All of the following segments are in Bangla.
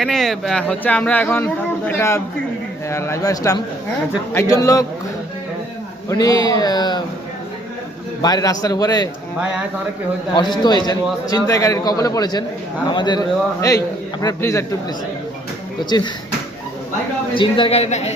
এখানে হচ্ছে আমরা এখন একটা লাইভ আসলাম। একজন লোক উনি বাইরে রাস্তার উপরে অসুস্থ হয়েছেন চিন্তাকারীর কবলে পড়েছেন। আমাদের এই আপনার প্লিজ একটু প্লিজ তো এ,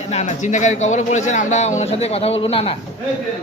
না না চিন্তাকারীর কবলে পড়েছেন আমরা ওনার সাথে কথা বলব। না না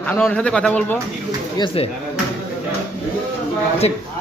আমরা ওনার সাথে কথা বলব। ঠিক আছে?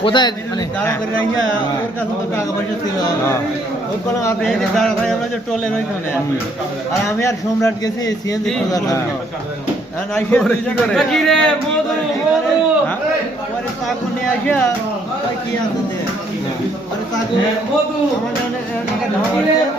কোথায় মানে করে রাখিয়া তো টাকা পয়সা ছিল ওই ওইখানে আর আমি আর সম্রাট গেছি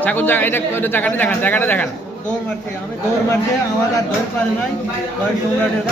ঠাকুর দেখান। দেখান আমার আর পরে সম্রাটের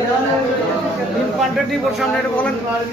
কাছে মোবাইল টোবাইল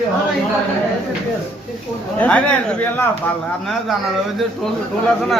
আছে না না আপনারা ওই আছে না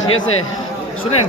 ঠিক আছে? শুনেন।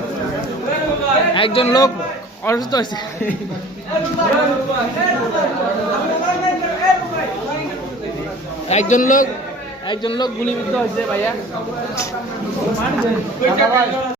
একজন লোক অসুস্থ হয়েছে। একজন লোক একজন লোক গুলিবিদ্ধ হয়েছে ভাইয়া।